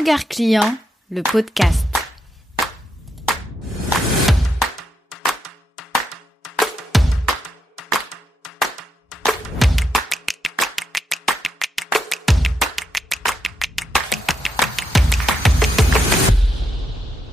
Regard client, le podcast.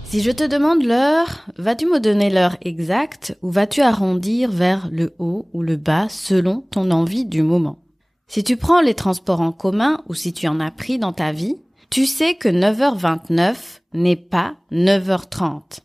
Si je te demande l'heure, vas-tu me donner l'heure exacte ou vas-tu arrondir vers le haut ou le bas selon ton envie du moment? Si tu prends les transports en commun ou si tu en as pris dans ta vie, tu sais que 9h29 n'est pas 9h30,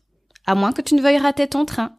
à moins que tu ne veuilles rater ton train.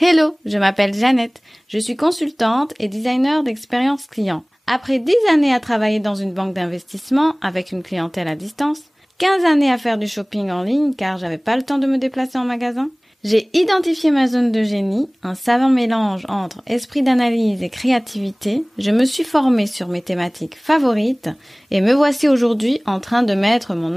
Hello, je m'appelle Jeannette, je suis consultante et designer d'expérience client. Après 10 années à travailler dans une banque d'investissement avec une clientèle à distance, 15 années à faire du shopping en ligne car j'avais pas le temps de me déplacer en magasin. J'ai identifié ma zone de génie, un savant mélange entre esprit d'analyse et créativité. Je me suis formée sur mes thématiques favorites et me voici aujourd'hui en train de mettre mon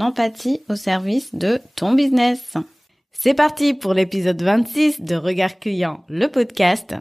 empathie au service de ton business. C'est parti pour l'épisode 26 de Regard Client, le podcast.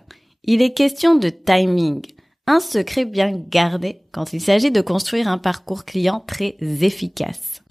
Il est question de timing, un secret bien gardé quand il s'agit de construire un parcours client très efficace.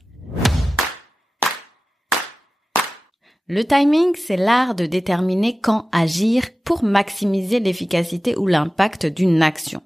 Le timing, c'est l'art de déterminer quand agir pour maximiser l'efficacité ou l'impact d'une action.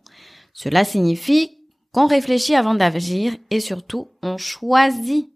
Cela signifie qu'on réfléchit avant d'agir et surtout on choisit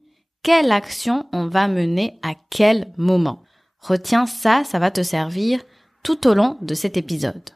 quelle action on va mener à quel moment. Retiens ça, ça va te servir tout au long de cet épisode.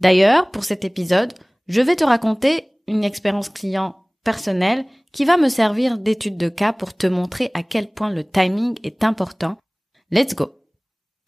D'ailleurs, pour cet épisode, je vais te raconter une expérience client personnelle qui va me servir d'étude de cas pour te montrer à quel point le timing est important Let's go.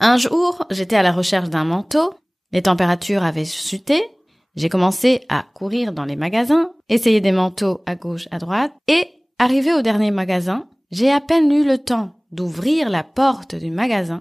Un jour, j'étais à la recherche d'un manteau, les températures avaient chuté, j'ai commencé à courir dans les magasins, essayer des manteaux à gauche, à droite, et arrivé au dernier magasin, j'ai à peine eu le temps d'ouvrir la porte du magasin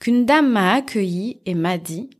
qu'une dame m'a accueilli et m'a dit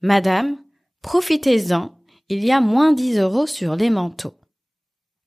Madame, profitez-en, il y a moins 10 euros sur les manteaux.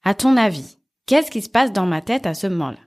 À ton avis, qu'est-ce qui se passe dans ma tête à ce moment-là?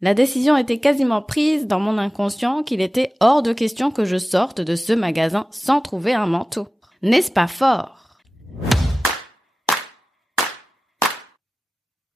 La décision était quasiment prise dans mon inconscient qu'il était hors de question que je sorte de ce magasin sans trouver un manteau. N'est-ce pas fort?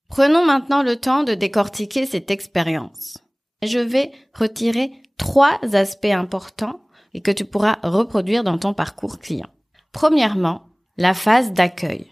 Prenons maintenant le temps de décortiquer cette expérience. Je vais retirer trois aspects importants et que tu pourras reproduire dans ton parcours client. Premièrement, la phase d'accueil.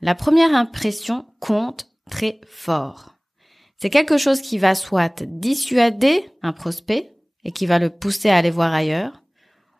La première impression compte très fort. C'est quelque chose qui va soit dissuader un prospect et qui va le pousser à aller voir ailleurs,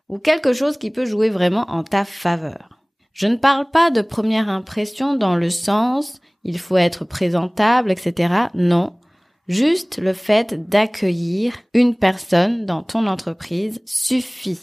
ou quelque chose qui peut jouer vraiment en ta faveur. Je ne parle pas de première impression dans le sens il faut être présentable, etc. Non. Juste le fait d'accueillir une personne dans ton entreprise suffit.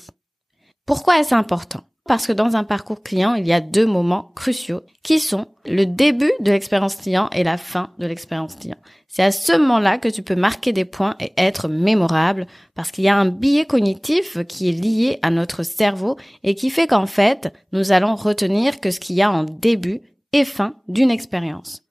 Pourquoi est-ce important? Parce que dans un parcours client, il y a deux moments cruciaux qui sont le début de l'expérience client et la fin de l'expérience client. C'est à ce moment-là que tu peux marquer des points et être mémorable parce qu'il y a un biais cognitif qui est lié à notre cerveau et qui fait qu'en fait, nous allons retenir que ce qu'il y a en début et fin d'une expérience.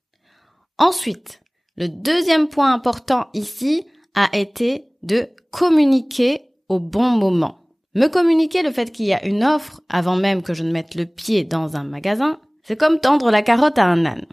Ensuite, le deuxième point important ici a été de communiquer au bon moment. Me communiquer le fait qu'il y a une offre avant même que je ne mette le pied dans un magasin, c'est comme tendre la carotte à un âne.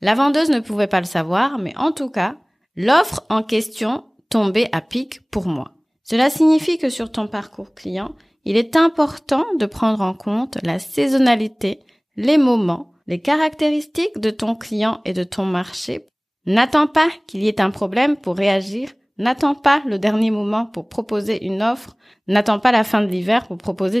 La vendeuse ne pouvait pas le savoir, mais en tout cas, l'offre en question tombait à pic pour moi. Cela signifie que sur ton parcours client, il est important de prendre en compte la saisonnalité, les moments, les caractéristiques de ton client et de ton marché. N'attends pas qu'il y ait un problème pour réagir N'attends pas le dernier moment pour proposer une offre. N'attends pas la fin de l'hiver pour proposer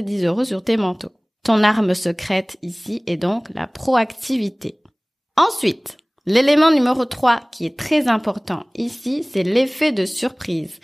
10 euros sur tes manteaux. Ton arme secrète ici est donc la proactivité. Ensuite, l'élément numéro 3 qui est très important ici, c'est l'effet de surprise.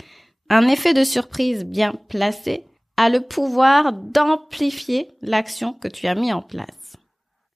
Un effet de surprise bien placé a le pouvoir d'amplifier l'action que tu as mis en place.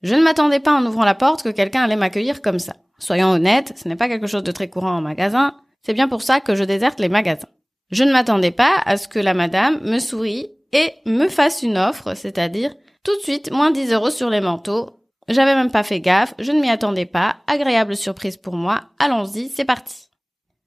Je ne m'attendais pas en ouvrant la porte que quelqu'un allait m'accueillir comme ça. Soyons honnêtes, ce n'est pas quelque chose de très courant en magasin. C'est bien pour ça que je déserte les magasins. Je ne m'attendais pas à ce que la madame me sourie et me fasse une offre, c'est-à-dire tout de suite moins 10 euros sur les manteaux. J'avais même pas fait gaffe, je ne m'y attendais pas, agréable surprise pour moi, allons-y, c'est parti.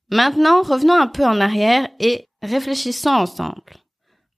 Maintenant, revenons un peu en arrière et réfléchissons ensemble.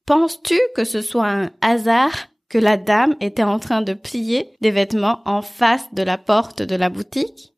Penses-tu que ce soit un hasard que la dame était en train de plier des vêtements en face de la porte de la boutique?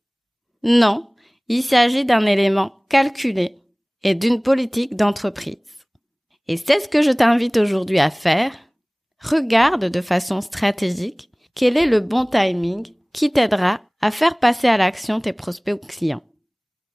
Non, il s'agit d'un élément calculée et d'une politique d'entreprise. Et c'est ce que je t'invite aujourd'hui à faire. Regarde de façon stratégique quel est le bon timing qui t'aidera à faire passer à l'action tes prospects ou clients.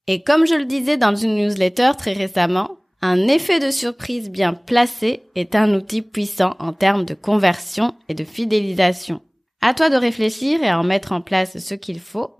Et comme je le disais dans une newsletter très récemment, un effet de surprise bien placé est un outil puissant en termes de conversion et de fidélisation. À toi de réfléchir et à en mettre en place ce qu'il faut.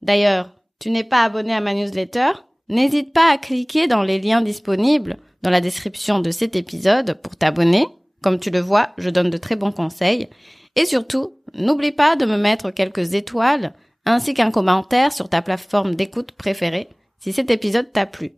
D'ailleurs, tu n'es pas abonné à ma newsletter? N'hésite pas à cliquer dans les liens disponibles dans la description de cet épisode pour t'abonner. Comme tu le vois, je donne de très bons conseils. Et surtout, n'oublie pas de me mettre quelques étoiles ainsi qu'un commentaire sur ta plateforme d'écoute préférée si cet épisode t'a plu.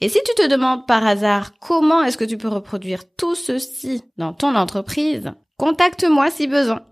Et si tu te demandes par hasard comment est-ce que tu peux reproduire tout ceci dans ton entreprise, contacte-moi si besoin.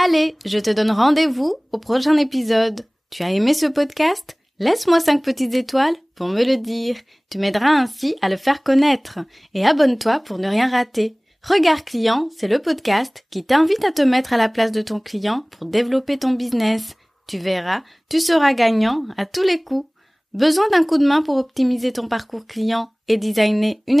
Allez, je te donne rendez-vous au prochain épisode. Tu as aimé ce podcast? Laisse-moi 5 petites étoiles pour me le dire. Tu m'aideras ainsi à le faire connaître. Et abonne-toi pour ne rien rater. Regard client, c'est le podcast qui t'invite à te mettre à la place de ton client pour développer ton business. Tu verras, tu seras gagnant à tous les coups. Besoin d'un coup de main pour optimiser ton parcours client et designer une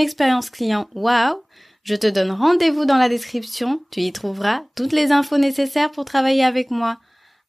expérience client? Wow Je te donne rendez-vous dans la description, tu y trouveras toutes les infos nécessaires pour travailler avec moi.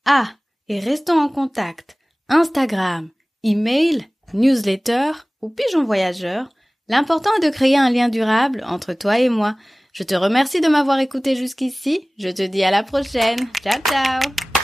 Ah, et restons en contact. Instagram, email, newsletter ou pigeon voyageur. L'important est de créer un lien durable entre toi et moi. Je te remercie de m'avoir écouté jusqu'ici. Je te dis à la prochaine. Ciao ciao